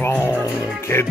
microphone, kid.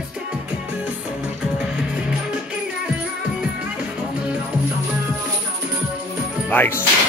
Nice. Nice.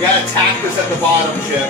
You gotta attack this at the bottom, Chip.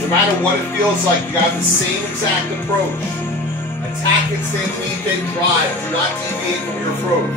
No matter what it feels like, you got the same exact approach. Attack it, stay underneath it, drive. Do not deviate from your approach.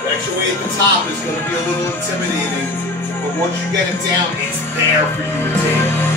The extra weight at the top is gonna be a little intimidating, but once you get it down, it's there for you to take.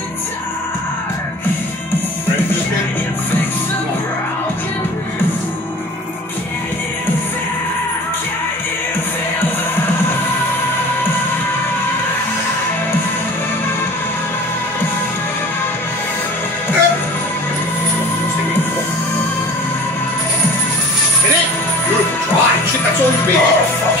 Shit, that's you. Oh, fuck.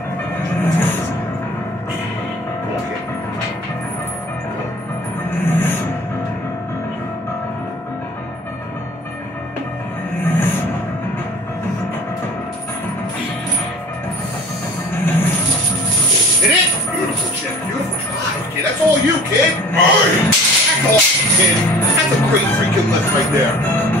Beautiful chip. Beautiful kid. That's all you, kid. That's all, kid. That's great freaking lift right there.